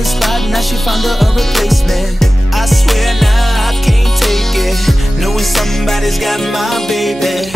one spot, now she found her a replacement. I swear now I can't take it. Knowing somebody's got my baby.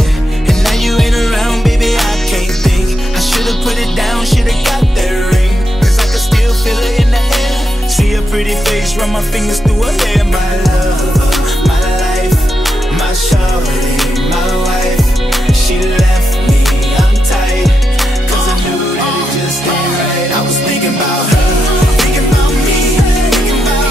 And now you ain't around, baby, I can't think. I should've put it down, should've got that ring. Cause I can still feel it in the air. See her pretty face, run my fingers through her hair. My love,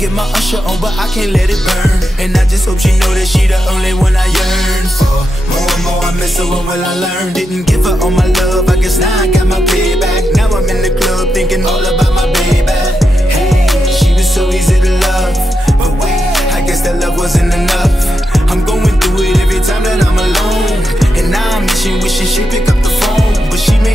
get my usher on, but I can't let it burn. And I just hope she know that she the only one I yearn for. More and more I miss her, what will I learn? Didn't give her all my love, I guess now I got my payback. Now I'm in the club thinking all about my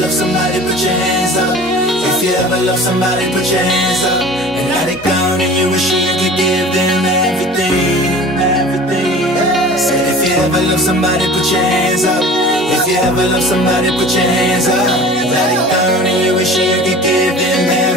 love somebody, put your hands up. If you ever love somebody, put your hands up. And now they gone and you wish you could give them everything, everything. Said if you ever love somebody, put your hands up. If you ever love somebody, put your hands up. Now they gone and you wish you could give them everything.